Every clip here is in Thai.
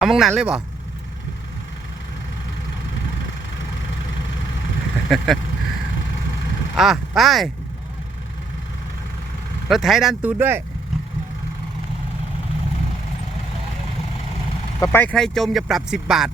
เอามองนั้นเลยบ่อะไป รถไถดันตูดด้วย ต่อไปใครจมจะปรับสิบบาท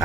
ไป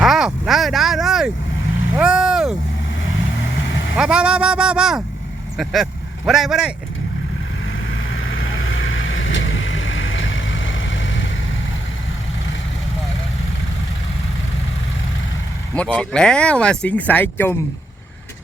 เอาได้ได้เลยเออ มามามามามามามาได้มาได้หมดสิทธิ์แล้วว่าสิงสายจม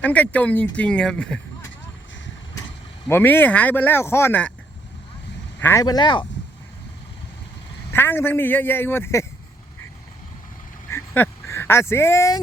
นั่นก็จมจริง ๆ ครับบ่มีหายไปแล้วค้อน่ะ หายไปแล้ว ทางทั้งนี้เยอะแยะหมดเลยอาสิง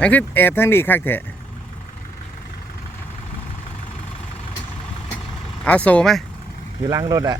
นั่นคือแอบทั้งนี้คักเถอะเอาโซ่ไหมอยู่ล่างรถอะ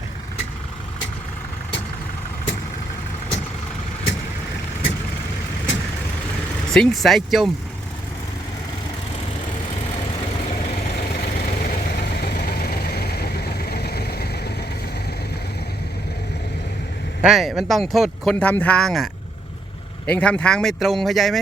สิงสายจมใช่มันต้องโทษคนทำทางอะ เองทำทางไม่ตรงเข้าใจไหม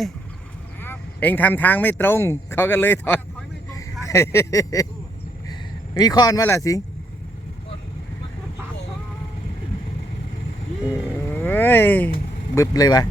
เองทำทางไม่ตรง เขาก็เลยถอยมีคอนมาล่ะสิงเอ้ยบึบเลยวะ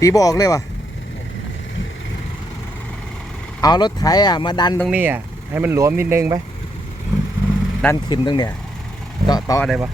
ตีบอกเลยวะเอารถไถอะ มาดันตรงนี้อะ ให้มันหลวมนิดนึงไป ดันขึ้นตรงเนี้ยเตาะเตาะอะไรวะ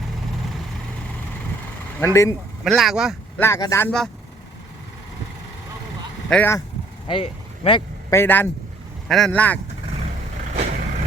มันดินมันลากวะลากกับดันวะ เฮ้ยอะไอ้แม็กไปดันอันนั้นลาก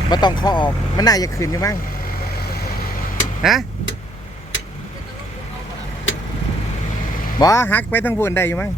มาต้องข้อออก มันน่าจะขึ้นอยู่มั้งฮะบอหักไปทั้งพูนได้อยู่มั้ง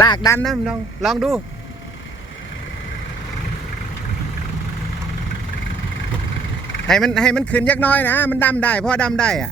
ลากดันนะลอง ลองดู ให้มันให้มันขึ้นยักน้อยนะ มันดำได้พราะดำได้อะ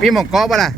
มีหมองกอปะล่ะ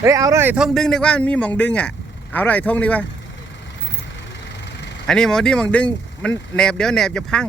เฮ้ยเอาไรทงดึงดีกว่ามันมีหมองดึงอะ เอาไรทงดีกว่า อันนี้หมองดีหมองดึง มันแหนบเดี๋ยวแหนบจะพัง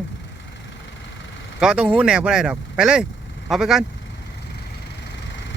ก็ต้องหูแหนบอะไรดอก ไปเลย เอาไปก่อน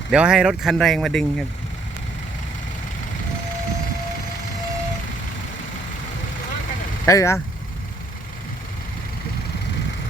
เดี๋ยวให้รถคันแรงมาดึงครับ เอ้ยอะ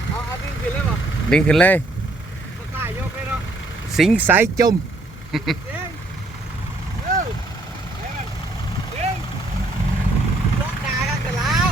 เอาเอาดึงขึ้นเลยบ่ดึงขึ้นเลยบ่กล้ายกเลยเนาะสิงสายจมเด้งเออเด้งเด้งรถด่ากันกันแล้ว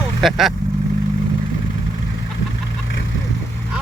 เอา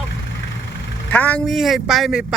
ทางมีให้ไปไม่ไป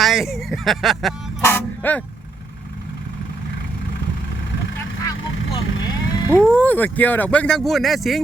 เอ้ยจับข้างมุกพ่วงแหมอู้ยมาเกี่ยวดอกเบิ้งทั้งพูดแน่สิง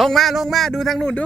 ลงมาลงมาดูทางนู้นดู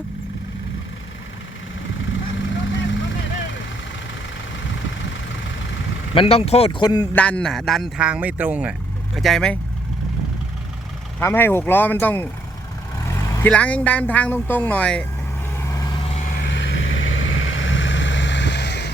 มันต้องโทษคนดันน่ะ ดันทางไม่ตรงอะ เข้าใจไหมทำให้หกล้อมันต้อง ทีหลังเองดันทางตรงๆหน่อย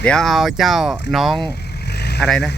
เดี๋ยวเอาเจ้าน้องอะไรนะ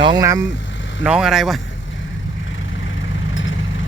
น้องน้ำน้องอะไรวะ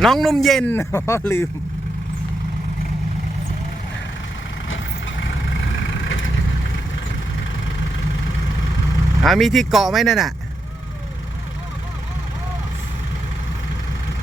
น้องนุ่มเย็น ลืมอามีที่เกาะไหมนั่นน่ะ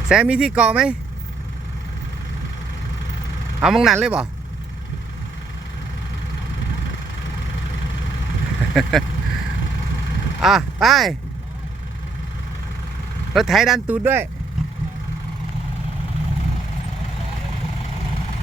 แซมมีที่เกาะไหม เอามองนั้นเลยบ่อะ ไป รถไถดันตูดด้วย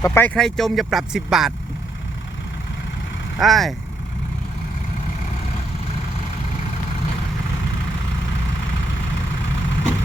ต่อไปใครจมจะปรับสิบบาทไป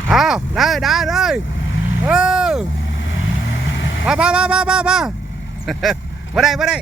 เอาได้ได้เลยเออมามามามามามามาได้มาได้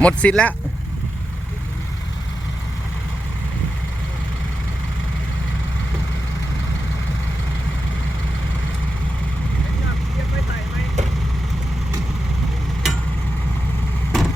หมดสิทธิ์แล้ว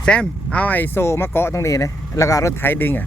แซม เอาไอ้โซมาเกาะตรงนี้นะ แล้วก็รถไถดึงอะ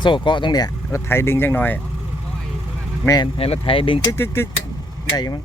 โซเกาะตรงเนี้ย รถไถดึงจังหน่อย แมนให้รถไถดึงกึกกึกกึกได้ยู่มั้ง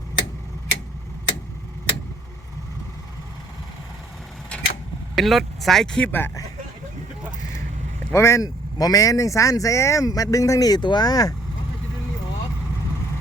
เป็นรถสายคลิปอะโมเมนโมเมนยังสั้นแซม มาดึงทางนี้ตัว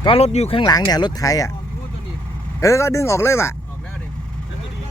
ก็รถอยู่ข้างหลังเนี่ย รถไถอะ เออ ก็ดึงออกเลยว่ะ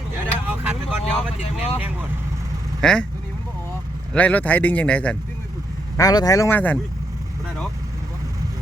เดี๋ยวเอาคันไปก่อนเดี๋ยวมันติดแหนมแทงหมด ฮะตัวนี้มันบ่ออกไล่รถไถดึงยังไงสันดึงไปพุ่นอ้าวรถไถลงมาสันบ่ได้ดอก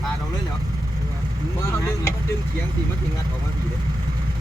พาเราเลยเหรอว่าเอาดึงมันดึงเฉียงสิมันถึงงัดออกมาสิเด้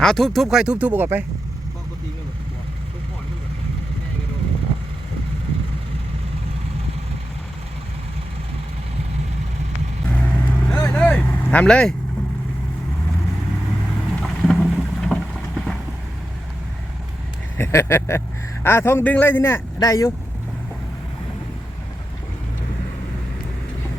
เอาทุบทุบค่อยทุบทุบออกไปบ่บ่ติงเลยบ่ทุกคนมันแบบแน่กันโดเลยเลยทำเลย อ่าทงดึงเลยทีเนี้ยได้อยู่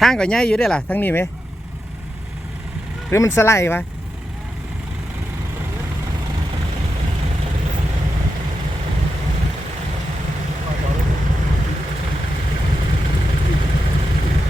ทางก็ใหญ่อยู่ได้ล่ะทั้งนี้ไหมหรือมันสไลด์วะ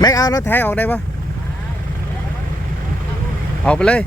แม็กเอารถไถออกได้ปะ ออกไปเลย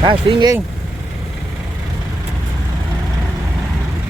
ไปสิงเอง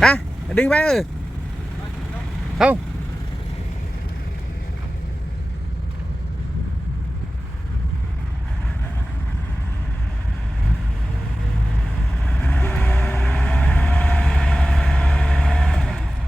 ฮะดึงไปเออเอา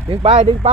ดึงไป ดึงไป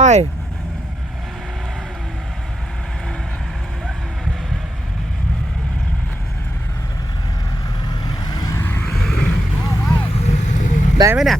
ได้ไหมเนี่ย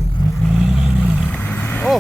โอ้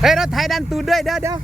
เฮ้ย รถไถดันตูดด้วย เดี๋ยวเดี๋ยว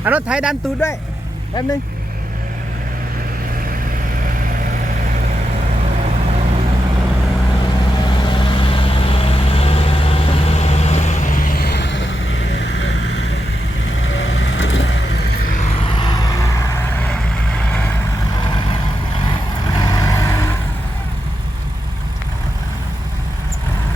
เอรถไถดันตูดด้วย แป๊บนึง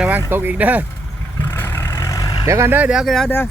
ระวังตกอีกเด้อ เดี๋ยวกันเด้อ เดี๋ยวกันเดี๋ยวเดี๋ยว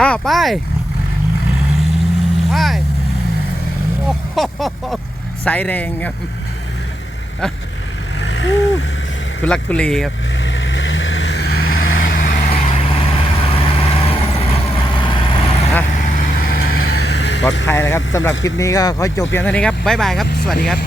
อ้าวไป ไปโอ้โหสายแรงครับทุลักทุเลครับ อะ ปลอดภัยแล้วครับสำหรับคลิปนี้ก็ขอจบเพียงเท่านี้ครับบ๊ายบายครับ สวัสดีครับ